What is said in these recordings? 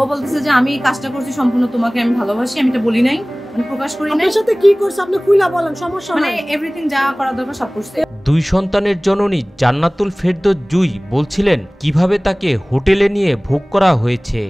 ও বলতেছে যে আমি কাজটা করছি সম্পূর্ণ তোমাকে আমি ভালোবাসি আমি এটা বলি নাই আমি প্রকাশ করি নাই। আপনার সাথে কি করছে? আপনি খুইলা বলেন সমস্যা মানে এভরিথিং যা করা দরকার সব করছে। দুই সন্তানের জননী জান্নাতুল ফেরদৌস জুই বলছিলেন কীভাবে তাকে হোটেলে নিয়ে ভোগ করা হয়েছে?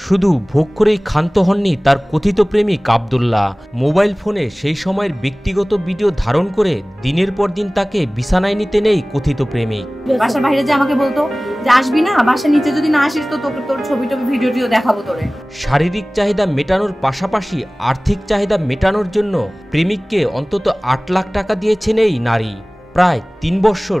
শুধু ভোগ করেই ক্ষান্ত হননি তার কথিত প্রেমিক আবদুল্লাহ। মোবাইল ফোনে সেই সময়ের ব্যক্তিগত ভিডিও ধারণ করে দিনের পর দিন তাকে বিছানায় নিতে নেই কথিত প্রেমিক। বাসার বাইরে যে আমাকে বলতো যে আসবি না? বাসার নিচে যদি না আসিস তো তোকে তোর ছবি টবি ভিডিও দেখাবো তোরে। শারীরিক চাহিদা মেটানোর পাশাপাশি আর্থিক চাহিদা মেটানোর জন্য প্রেমিককে অন্তত আট লাখ টাকা দিয়েছেন এই নারী। প্রায় তিন বৎসর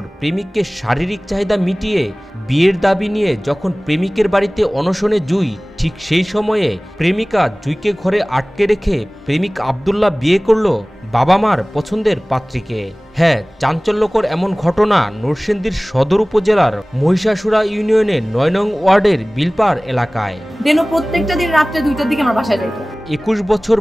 প্রেমিককে শারীরিক চাহিদা মিটিয়ে বিয়ের দাবি নিয়ে যখন প্রেমিকের বাড়িতে অনশনে জুই, ঠিক সেই সময়ে প্রেমিকা জুইকে ঘরে আটকে রেখে প্রেমিক আবদুল্লাহ বিয়ে করল বাবা মার পছন্দের পাত্রীকে। হ্যাঁ চাঞ্চল্যকর এমন ঘটনা নরসিংদীর সদর উপজেলার মহিষাসুরা ইউনিয়নের নয় নং ওয়ার্ডের বিলপার এলাকায়। দেন প্রত্যেকটা দিন রাত্রে দুইটার দিকে আমার বাসায় যাইতো। একুশ বছর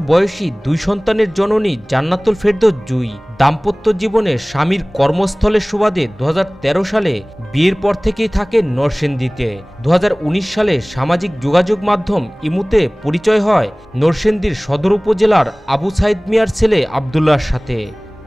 বয়সী দুই সন্তানের জননী জান্নাতুল ফেরদৌস জুই দাম্পত্য জীবনে স্বামীর কর্মস্থলের সুবাদে দু হাজার তেরো সালে বিয়ের পর থেকেই থাকে নরসিংদীতে। দুহাজার উনিশ সালে সামাজিক যোগাযোগ মাধ্যম ইমুতে পরিচয় হয় নরসিংদীর সদর উপজেলার আবু সাইদ মিয়ার ছেলে আবদুল্লার সাথে।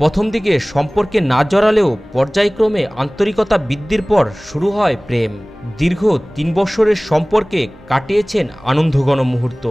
প্রথম দিকে সম্পর্কে না জড়ালেও পর্যায়ক্রমে আন্তরিকতা বৃদ্ধির পর শুরু হয় প্রেম। দীর্ঘ তিন বছরের সম্পর্কে কাটিয়েছেন আনন্দঘন মুহূর্ত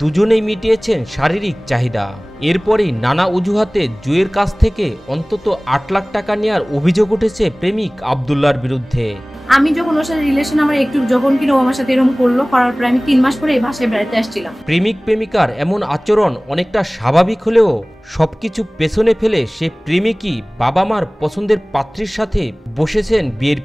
দুজনেই মিটিয়েছেন শারীরিক চাহিদা। এরপরই নানা অজুহাতে জুয়ের কাছ থেকে অন্তত আট লাখ টাকা নেওয়ার অভিযোগ উঠেছে প্রেমিক আবদুল্লার বিরুদ্ধে। আমি যখন ওর সাথে রিলেশন আমার একটু যখন কিনা ও আমার সাথে এরকম করল করার পরে আমি তিন মাস পরে এই বাসায় বেড়াতে আসছিলাম। প্রেমিক প্রেমিকার এমন আচরণ অনেকটা স্বাভাবিক হলেও সবকিছু পেছনে ফেলে সে প্রেমিকই বাবা মার পছন্দের পাত্রীর সাথে বসেছেন বিয়ের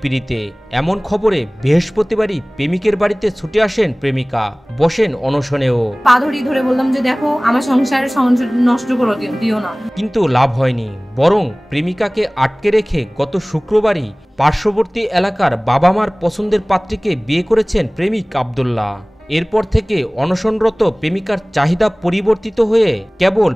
পিড়িতে। এমন খবরে বৃহস্পতিবারই প্রেমিকের বাড়িতে ছুটে আসেন প্রেমিকা। বসেন অনশনেও। পা ধরি ধরে বললাম যে দেখো আমার সংসারের সংসার নষ্ট করো দিও না। কিন্তু লাভ হয়নি। বরং প্রেমিকাকে আটকে রেখে গত শুক্রবারই পার্শ্ববর্তী এলাকার বাবা মার পছন্দের পাত্রীকে বিয়ে করেছেন প্রেমিক আবদুল্লাহ। এরপর থেকে অনশনরত প্রেমিকার চাহিদা পরিবর্তিত হয়ে কেবল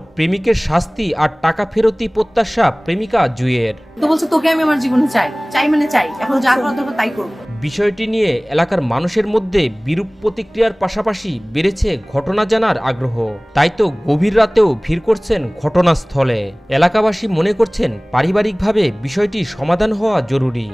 প্রেমিকের শাস্তি আর টাকা ফেরতি প্রত্যাশা প্রেমিকা জুয়ের। তো বলছে তোকে আমি আমার জীবনে চাই। চাই মানে চাই। এখন যা করার দরকার তাই করব। বিষয়টি নিয়ে এলাকার মানুষের মধ্যে বিরূপ প্রতিক্রিয়ার পাশাপাশি বেড়েছে ঘটনা জানার আগ্রহ। তাই তো গভীর রাতেও ভিড় করছেন ঘটনাস্থলে। এলাকাবাসী মনে করছেন পারিবারিকভাবে বিষয়টি সমাধান হওয়া জরুরি।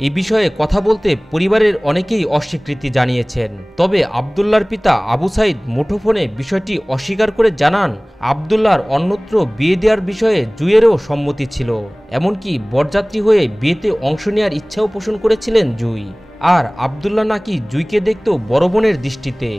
এ বিষয়ে কথা বলতে পরিবারের অনেকেই অস্বীকৃতি জানিয়েছেন। তবে আবদুল্লার পিতা আবু সাইদ মুঠোফোনে বিষয়টি অস্বীকার করে জানান আবদুল্লার অন্যত্র বিয়ে দেওয়ার বিষয়ে জুয়েরও সম্মতি ছিল। এমনকি বরযাত্রী হয়ে বিয়েতে অংশ নেওয়ার ইচ্ছাও পোষণ করেছিলেন জুই। আর আবদুল্লাহ নাকি জুইকে দেখতেও বড় বোনের দৃষ্টিতে।